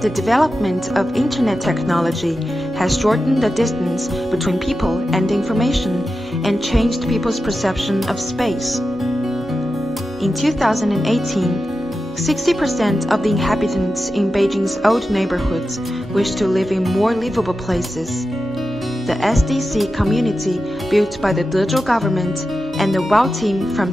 The development of internet technology has shortened the distance between people and information and changed people's perception of space. In 2018, 60% of the inhabitants in Beijing's old neighborhoods wish to live in more livable places. The SDC community built by the Dezhou government and the WHAO team from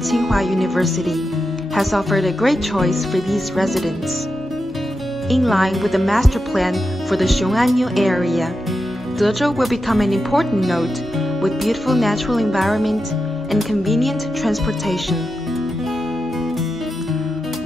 Tsinghua University has offered a great choice for these residents. In line with the master plan for the Xiong'an New area, Dezhou will become an important node with beautiful natural environment and convenient transportation.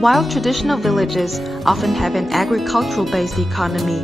While traditional villages often have an agricultural-based economy,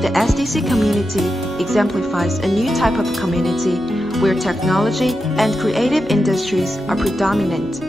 the SDC community exemplifies a new type of community where technology and creative industries are predominant.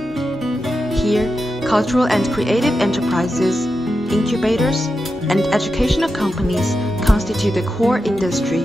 Here, cultural and creative enterprises, incubators, and educational companies constitute the core industry.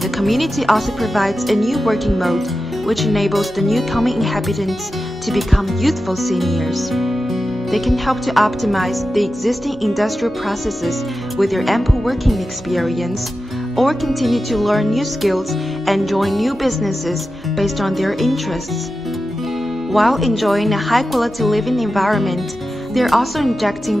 The community also provides a new working mode which enables the newcoming inhabitants to become youthful seniors. They can help to optimize the existing industrial processes with their ample working experience or continue to learn new skills and join new businesses based on their interests. While enjoying a high quality living environment, they're also injecting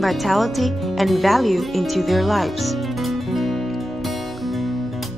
vitality and value into their lives.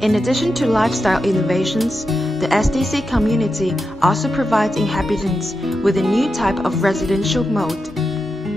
In addition to lifestyle innovations, the SDC community also provides inhabitants with a new type of residential mode.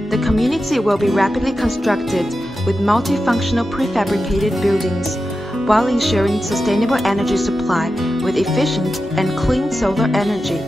The community will be rapidly constructed with multifunctional prefabricated buildings while ensuring sustainable energy supply with efficient and clean solar energy.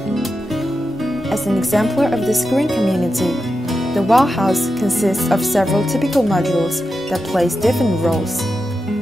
As an exemplar of this green community, the WHAO House consists of several typical modules that plays different roles.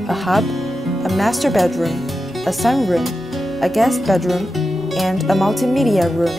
A hub, a master bedroom, a sunroom, a guest bedroom, and a multimedia room.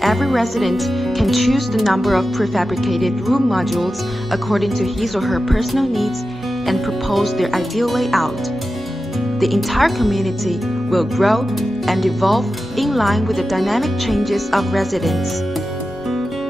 Every resident can choose the number of prefabricated room modules according to his or her personal needs and propose their ideal layout. The entire community will grow and evolve in line with the dynamic changes of residents.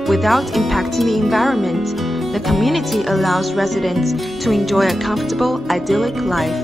Without impacting the environment, the community allows residents to enjoy a comfortable, idyllic life,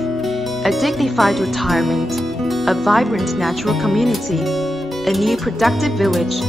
a dignified retirement, a vibrant natural community, a new productive village,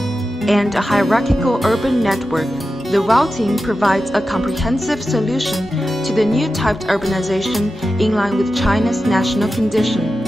and a hierarchical urban network. The WHAO team provides a comprehensive solution to the new typed urbanization in line with China's national condition.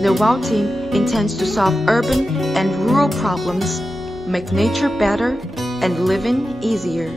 The WHAO team intends to solve urban and rural problems make nature better, and living easier.